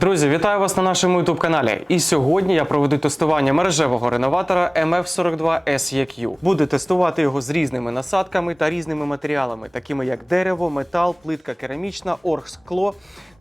Друзі, вітаю вас на нашому youtube каналі. І сьогодні я проведу тестування мережевого реноватора MF42 SEQ. Буду тестувати його з різними насадками та різними матеріалами, такими як дерево, метал, плитка керамічна, оргскло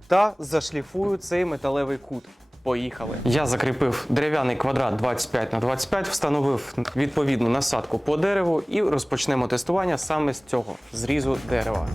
та зашліфую цей металевий кут. Поїхали. Я закріпив дерев'яний квадрат 25 на 25, встановив відповідну насадку по дереву і розпочнемо тестування саме з цього зрізу дерева.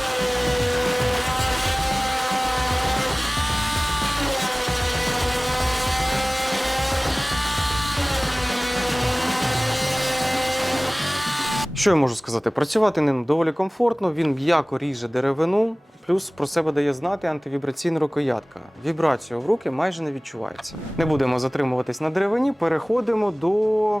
Що я можу сказати? Працювати ним доволі комфортно, він м'яко ріже деревину, плюс про себе дає знати антивібраційна рукоятка. Вібрацію в руки майже не відчувається. Не будемо затримуватись на деревині, переходимо до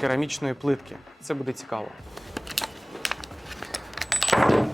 керамічної плитки. Це буде цікаво.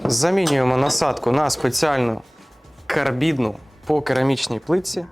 Замінюємо насадку на спеціальну карбідну по керамічній плитці.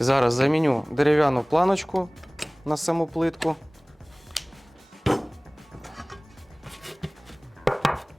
Зараз заміню дерев'яну планочку на саму плитку.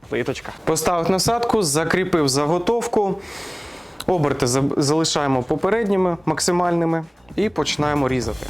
Плиточка. Поставив насадку, закріпив заготовку. Оберти за- залишаємо попередніми максимальними і починаємо різати.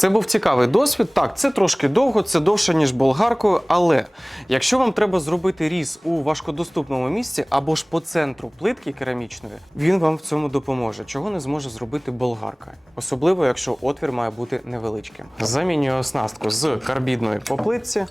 Це був цікавий досвід. Так, це трошки довго, це довше, ніж болгаркою. Але якщо вам треба зробити різ у важкодоступному місці або ж по центру плитки керамічної, він вам в цьому допоможе, чого не зможе зробити болгарка. Особливо, якщо отвір має бути невеличким. Замінюю оснастку з карбідної по плитці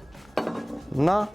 на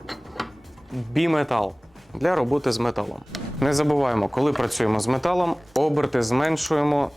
біметал для роботи з металом. Не забуваємо, коли працюємо з металом, оберти зменшуємо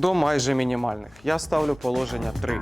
до майже мінімальних. Я ставлю положення 3.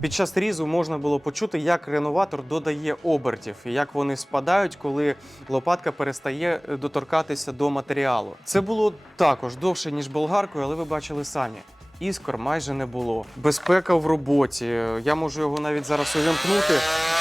Під час різу можна було почути, як реноватор додає обертів і як вони спадають, коли лопатка перестає е, доторкатися до матеріалу. Це було також довше, ніж болгаркою, але ви бачили самі. Іскор майже не було. Безпека в роботі. Я можу його навіть зараз увімкнути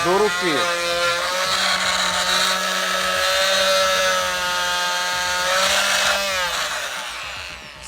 до руки.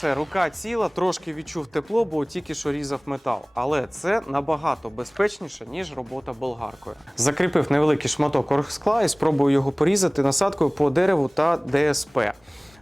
Все, рука ціла, трошки відчув тепло, бо тільки що різав метал. Але це набагато безпечніше, ніж робота болгаркою. Закріпив невеликий шматок оргскла і спробую його порізати насадкою по дереву та ДСП.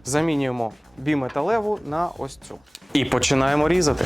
Замінюємо біметалеву на ось цю. І починаємо різати.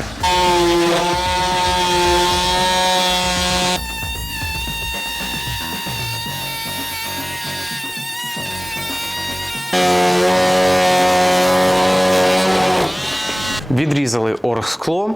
Відрізали оргскло.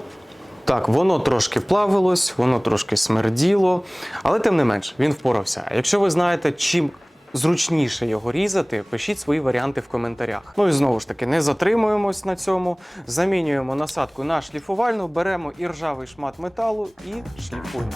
Так, воно трошки плавилось, воно трошки смерділо, але тим не менш він впорався. Якщо ви знаєте, чим зручніше його різати, пишіть свої варіанти в коментарях. Ну і знову ж таки, не затримуємось на цьому. Замінюємо насадку на шліфувальну, беремо і ржавий шмат металу і шліфуємо.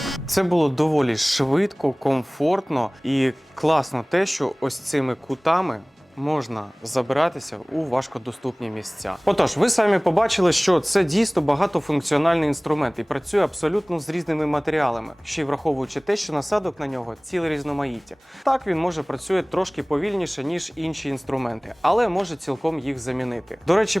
Це було доволі швидко, комфортно і класно те, що ось цими кутами. Можна забиратися у важкодоступні місця. Отож, ви самі побачили, що це дійсно багатофункціональний інструмент і працює абсолютно з різними матеріалами, ще й враховуючи те, що насадок на нього ціле різноманіття. Так він може працює трошки повільніше ніж інші інструменти, але може цілком їх замінити. До речі,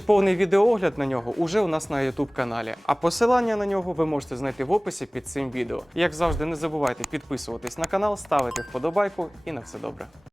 повний відеоогляд на нього уже у нас на YouTube каналі. А посилання на нього ви можете знайти в описі під цим відео. Як завжди, не забувайте підписуватись на канал, ставити вподобайку і на все добре.